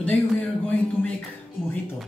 Today we are going to make mojito.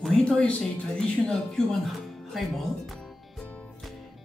Mojito is a traditional Cuban highball.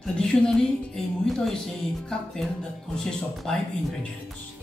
Traditionally, a mojito is a cocktail that consists of five ingredients.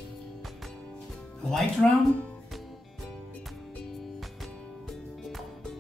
White rum,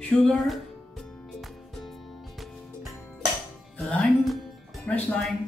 sugar, lime, fresh lime,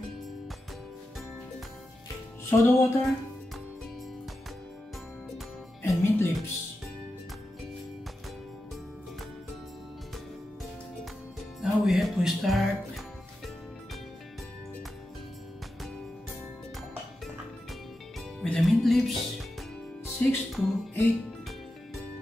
soda water, now we have to start. With the mint leaves, 6 to 8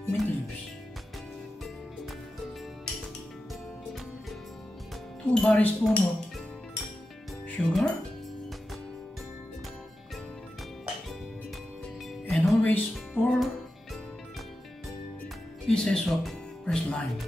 mint leaves. 2 bar spoon of sugar. And always 4 pieces of fresh lime.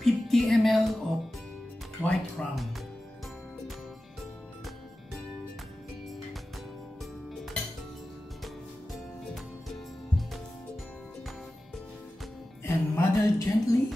Fifty ml of white rum. And muddle gently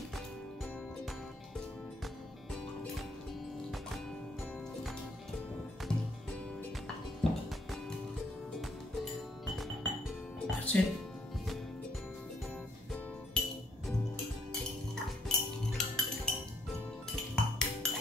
That's it.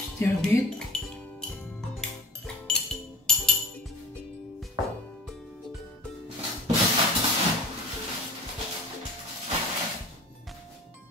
Stir a bit.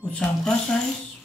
Put some ice.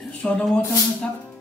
And soda water on top.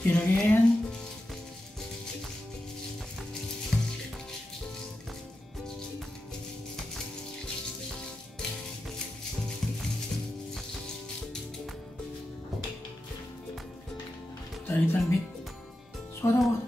Stir again. A little bit water.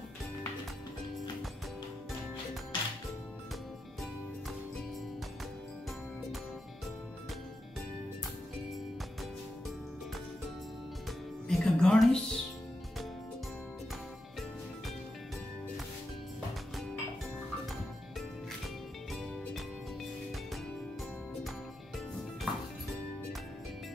Make a garnish.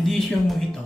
Edition Mojito.